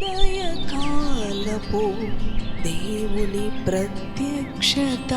ఉదయకాలపు దేవుని ప్రత్యక్షత.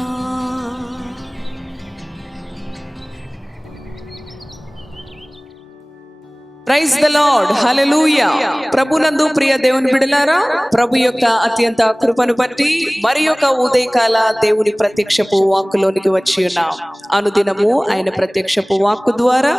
ప్రైజ్ ద లార్డ్ హల్లెలూయా ప్రభునందు ప్రియ దేవుని బిడలారా ప్రభు యొక్క అత్యంత కృపను బట్టి మరి యొక్క ఉదయకాల దేవుని ప్రత్యక్షపు వాక్కులోనికి వచ్చి ఉన్నాం. అనుదినము ఆయన ప్రత్యక్షపు వాక్కు ద్వారా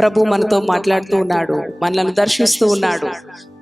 ప్రభు మనతో మాట్లాడుతూ ఉన్నాడు మనలను దర్శిస్తూ ఉన్నాడు.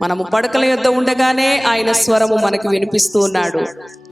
మనము పడకల యొద్ద ఉండగానే ఆయన స్వరము మనకు వినిపిస్తూ ఉన్నాడు.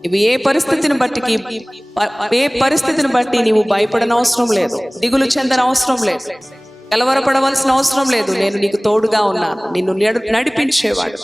ఇవి ఏ పరిస్థితిని బట్టికి ఏ పరిస్థితిని బట్టి నీవు భయపడనవసరం లేదు దిగులు చెందనవసరం లేదు. కలవరపడవలసిన అవసరం లేదు. నేను నీకు తోడుగా ఉన్నాను నిన్ను నడు- నడిపించేవాడు.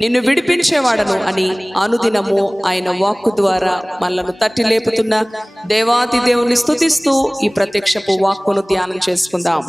నిన్ను విడిపించేవాడను అని అనుదినము ఆయన వాక్కు ద్వారా మనలను తట్టి లేపుతున్న దేవాతి దేవుని స్థుతిస్తూ ఈ ప్రత్యక్షపు వాక్కును ధ్యానం చేసుకుందాం.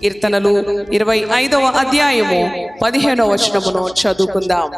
కీర్తనలు ఇరవై ఐదవ అధ్యాయము పదిహేనవ వచనమును చదువుకుందాం.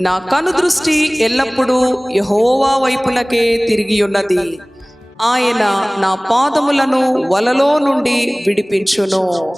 నా కను దృష్టి ఎల్లప్పుడూ యహోవా వైపునకే తిరిగి ఉన్నది. ఆయన నా పాదములను వలలో నుండి విడిపించును.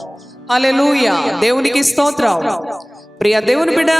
అలెలుయ దేవునికి స్తోత్రం. ప్రియ దేవుని బిడ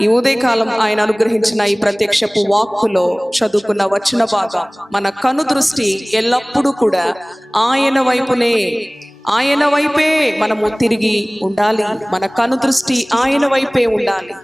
ఈ ఉదయకాలం ఆయన అనుగ్రహించిన ఈ ప్రత్యక్షపు వాక్కులో చదువుకున్న వచ్చిన బాగా మన కను దృష్టి ఎల్లప్పుడూ కూడా ఆయన వైపునే. ఆయన వైపే మనము తిరిగి ఉండాలి. మన కను దృష్టి ఆయన వైపే ఉండాలి.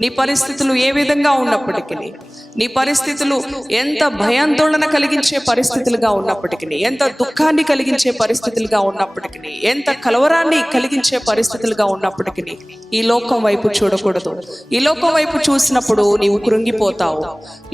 నీ పరిస్థితులు ఏ విధంగా ఉన్నప్పటికీ నీ పరిస్థితులు ఎంత భయాందోళన కలిగించే పరిస్థితులుగా ఉన్నప్పటికీ ఎంత దుఃఖాన్ని కలిగించే పరిస్థితులుగా ఉన్నప్పటికీ ఎంత కలవరాన్ని కలిగించే పరిస్థితులుగా ఉన్నప్పటికీ ఈ లోకం వైపు చూడకూడదు. ఈ లోకం వైపు చూసినప్పుడు నీవు కృంగిపోతావు.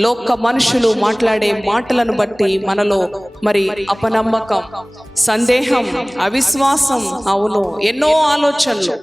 లోక మనుషులు మాట్లాడే మాటలను బట్టి మనలో మరి అపనమ్మకం సందేహం అవిశ్వాసం అవును. ఎన్నో ఆలోచనలు.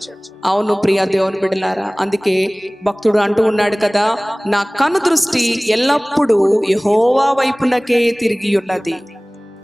అవును ప్రియ దేవుని బిడలారా అందుకే భక్తుడు అంటూ ఉన్నాడు కదా నా కను దృష్టి ఎల్లప్పుడూ యహోవా వైపునకే తిరిగి ఉన్నది.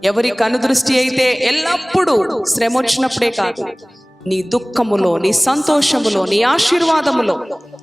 ఎవరి కనుదృష్టి అయితే ఎల్లప్పుడూ శ్రమ వచ్చినప్పుడే కాదు. నీ దుఃఖములో నీ సంతోషములో నీ ఆశీర్వాదములో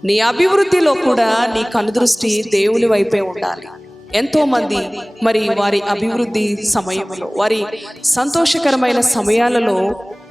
నీ అభివృద్ధిలో కూడా నీ కనుదృష్టి దేవుని వైపే ఉండాలి. ఎంతో మంది మరి వారి అభివృద్ధి సమయంలో వారి సంతోషకరమైన సమయాలలో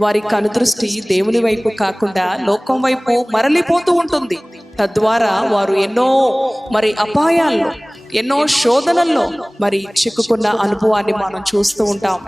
వారి కనుదృష్టి దేవుని వైపు కాకుండా లోకం వైపు మరలిపోతూ ఉంటుంది. తద్వారా వారు ఎన్నో మరి అపాయాల్లో ఎన్నో శోధనల్లో మరి చిక్కుకున్న అనుభవాన్ని మనం చూస్తూ ఉంటాం.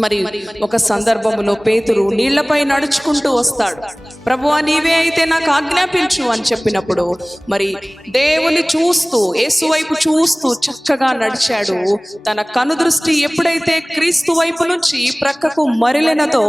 మరి ఒక సందర్భంలో పేతురు నీళ్ళపై నడుచుకుంటూ వస్తాడు. ప్రభువా నీవే అయితే నాకు ఆజ్ఞాపించు అని చెప్పినప్పుడు మరి దేవుని చూస్తూ యేసు వైపు చూస్తూ చక్కగా నడిచాడు. తన కనుదృష్టి ఎప్పుడైతే క్రీస్తు వైపు నుంచి ప్రక్కకు మరిలినతో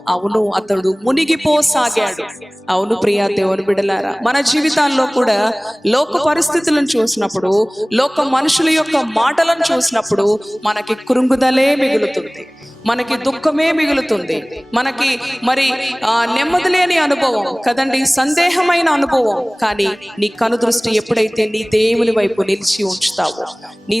అవును అతడు మునిగిపోసాగాడు. అవును ప్రియా దేవుని బిడలారా మన జీవితాల్లో కూడా లోక పరిస్థితులను చూసినప్పుడు లోక మనుషుల యొక్క మాటలను చూసినప్పుడు మనకి కృంగుదలే మిగులుతుంది. మనకి దుఃఖమే మిగులుతుంది. మనకి మరి ఆ నెమ్మది లేని అనుభవం కదండి? సందేహమైన అనుభవం. కానీ నీ కనుదృష్టి ఎప్పుడైతే నీ దేవుని వైపు నిలిచి ఉంచుతావో నీ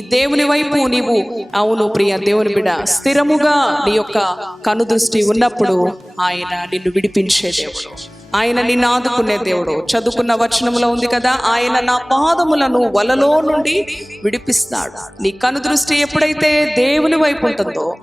దేవుని వైపు నీవు అవును ప్రియ దేవుని బిడ స్థిరముగా నీ యొక్క కనుదృష్టి ఉన్నప్పుడు ఆయన నిన్ను విడిపించే దేవుడు. ఆయన నిన్ను ఆదుకునే దేవుడు. చదువుకున్న వచనంలో ఉంది కదా ఆయన నా పాదములను వలలో నుండి విడిపిస్తాడు. నీ కనుదృష్టి ఎప్పుడైతే దేవుని వైపు ఉంటుందో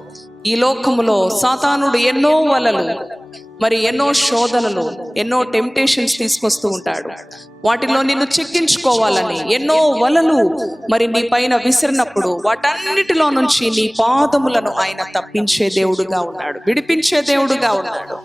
ఈ లోకములో సాతానుడు ఎన్నో వలలు మరి ఎన్నో శోధనలు ఎన్నో టెంప్టేషన్స్ తీసుకొస్తూ ఉంటాడు. వాటిలో నిన్ను చెక్కించుకోవాలని ఎన్నో వలలు మరి నీ పైన విసిరినప్పుడు వాటన్నిటిలో నుంచి నీ పాదములను ఆయన తప్పించే దేవుడుగా ఉన్నాడు విడిపించే దేవుడుగా ఉన్నాడు.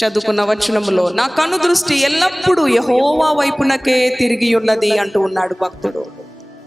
చదువుకున్న వచనములో నా కను దృష్టి ఎల్లప్పుడూ యహోవా వైపునకే తిరిగి ఉన్నది అంటూ ఉన్నాడు భక్తుడు.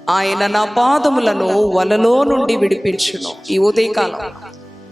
ఆయన నా పాదములను వలలో నుండి విడిపించును. ఈ ఉదయకాలం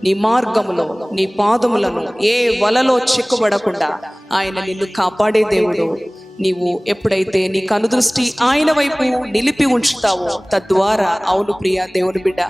నీ మార్గములో నీ పాదములను ఏ వలలో చిక్కుబడకుండా ఆయన నిన్ను కాపాడే దేవుడు. నీవు ఎప్పుడైతే నీ కనుదృష్టి ఆయన వైపు నిలిపి ఉంచుతావో తద్వారా అవును ప్రియ దేవుని బిడ్డ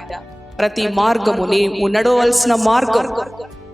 ప్రతి మార్గము నీవు నడవలసిన మార్గం.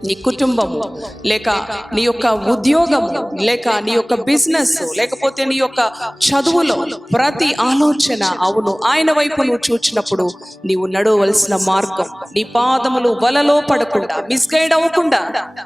నీ కుటుంబము లేక నీ యొక్క ఉద్యోగము లేక నీ యొక్క బిజినెస్ లేకపోతే నీ యొక్క చదువులో ప్రతి ఆలోచన అవును. ఆయన వైపు నువ్వు చూచినప్పుడు నీవు నడవలసిన మార్గం నీ పాదములు వలలో పడకుండా మిస్గైడ్ అవ్వకుండా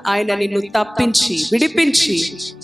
ఆయన నిన్ను తప్పించి విడిపించి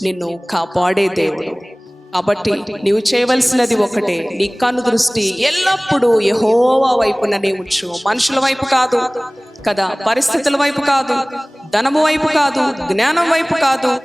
నిన్ను కాపాడే దేవుడు. కాబట్టి నీవు చేయవలసినది ఒకటే నీ కను దృష్టి ఎల్లప్పుడూ యహోవా వైపుననే ఉంచు. మనుషుల వైపు కాదు కదా పరిస్థితుల వైపు కాదు. ధనము వైపు కాదు జ్ఞానం వైపు కాదు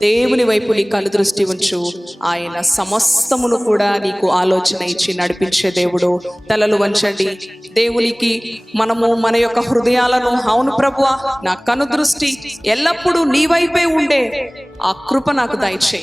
దేవుని వైపు నీ కళ్ళు దృష్టి ఉంచు. ఆయన సమస్తమును కూడా నీకు ఆలోచన ఇచ్చి నడిపించే దేవుడు. తలలు వంచండి. దేవునికి మనము మన యొక్క హృదయాలను అవును ప్రభువ నా కను దృష్టి ఎల్లప్పుడూ నీ వైపే ఉండే. ఆ కృప నాకు దయచేయి.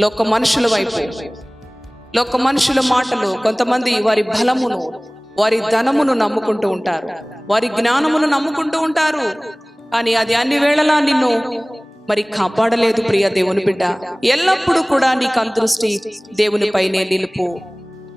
లోక మనుషుల వైపు లోక మనుషుల మాటలు కొంతమంది వారి బలమును వారి ధనమును నమ్ముకుంటూ ఉంటారు. వారి జ్ఞానమును నమ్ముకుంటూ ఉంటారు. కానీ అది అన్ని వేళలా నిన్ను మరి కాపాడలేదు ప్రియ దేవుని బిడ్డ. ఎల్లప్పుడూ కూడా నీ కందృష్టి దేవునిపైనే నిలుపు.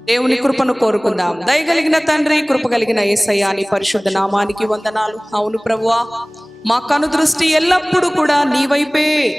దేవుని కృపను కోరుకుందాం. దయగలిగిన తండ్రి కృప కలిగిన ఏసయ్య నీ పరిశుద్ధ నామానికి వందనాలు. అవును ప్రభువా మా కను దృష్టి ఎల్లప్పుడూ కూడా నీ వైపే.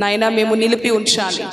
నాయనా మేము నిలిపి ఉంచాలి.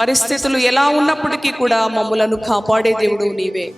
పరిస్థితులు ఎలా ఉన్నప్పటికీ కూడా మమ్ములను కాపాడే దేవుడు నీవే.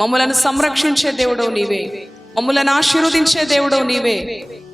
మమ్మలను సంరక్షించే దేవుడు నీవే. మమ్మలను ఆశీర్వదించే దేవుడు నీవే.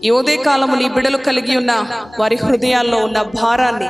ఈ కాలము నీ బిడలు కలిగి ఉన్న వారి హృదయాల్లో ఉన్న భారాన్ని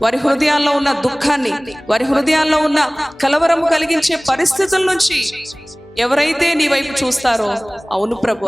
వారి హృదయాల్లో ఉన్న దుఃఖాన్ని వారి హృదయాల్లో ఉన్న కలవరము కలిగించే పరిస్థితుల నుంచి ఎవరైతే నీ వైపు చూస్తారో అవును ప్రభు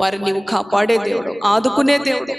వారిని నీవు కాపాడే దేవుడు ఆదుకునే దేవుడు.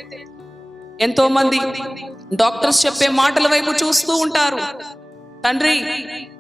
ఎంతో మంది డాక్టర్స్ చెప్పే మాటల వైపు చూస్తూ ఉంటారు. తండ్రి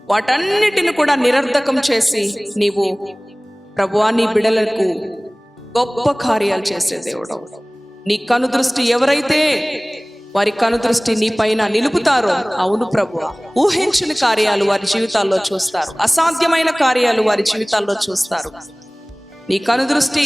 వాటన్నిటిని కూడా నిరర్ధకం చేసి నీవు ప్రభువా నీ బిడలకు గొప్ప కార్యాలు చేసే దేవుడు. నీ కను దృష్టి ఎవరైతే వారి కను దృష్టి నీ పైన నిలుపుతారో అవును ప్రభు ఊహించిన కార్యాలు వారి జీవితాల్లో చూస్తారు. అసాధ్యమైన కార్యాలు వారి జీవితాల్లో చూస్తారు. నీ కనుదృష్టి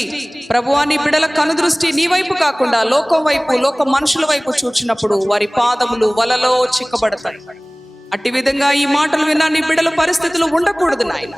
ప్రభువా నీ బిడల కనుదృష్టి నీ వైపు కాకుండా లోకం వైపు లోక మనుషుల వైపు చూచినప్పుడు వారి పాదములు వలలో చిక్కబడతాయి. అట్టి విధంగా ఈ మాటలు విన్నా నీ బిడల పరిస్థితులు ఉండకూడదు నాయన.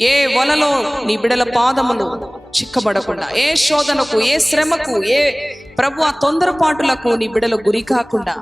ఏ వలలో నీ బిడల పాదములు చిక్కబడకుండా ఏ శోధనకు ఏ శ్రమకు ఏ ప్రభు ఆ తొందరపాటులకు నీ బిడలు గురి కాకుండా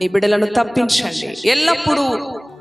నీ బిడలను తప్పించండి. ఎల్లప్పుడూ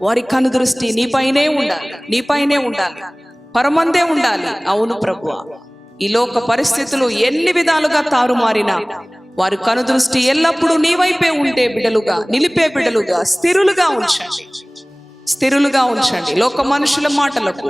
వారి కనుదృష్టి నీపైనే ఉండాలి నీపైనే ఉండాలి పరమందే ఉండాలి. అవును ప్రభు ఈ లోక పరిస్థితులు ఎన్ని విధాలుగా తారుమారినా వారి కనుదృష్టి ఎల్లప్పుడూ నీ వైపే ఉండే బిడలుగా నిలిపే బిడలుగా స్థిరులుగా ఉంచండి. స్థిరులుగా ఉంచండి. లోక మనుషుల మాటలకు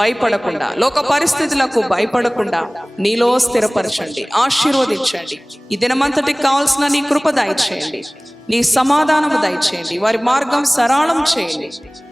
భయపడకుండా లోక పరిస్థితులకు భయపడకుండా నీలో స్థిరపరచండి ఆశీర్వదించండి. ఈ దినమంతటికి కావాల్సిన నీ కృప దయచేయండి నీ సమాధానము దయచేయండి వారి మార్గం సరళం చేయండి.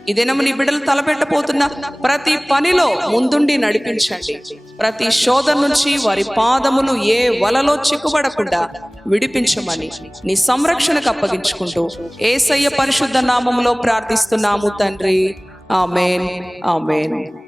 ఈ దినము నీ బిడ్డలు తలపెట్టబోతున్న ప్రతి పనిలో ముందుండి నడిపించండి. ప్రతి శోధన నుంచి వారి పాదములు ఏ వలలో చిక్కుబడకుండా విడిపించమని నీ సంరక్షణకు అప్పగించుకుంటూ ఏసయ్య పరిశుద్ధ నామములో ప్రార్థిస్తున్నాము తండ్రి. Amen. Amen.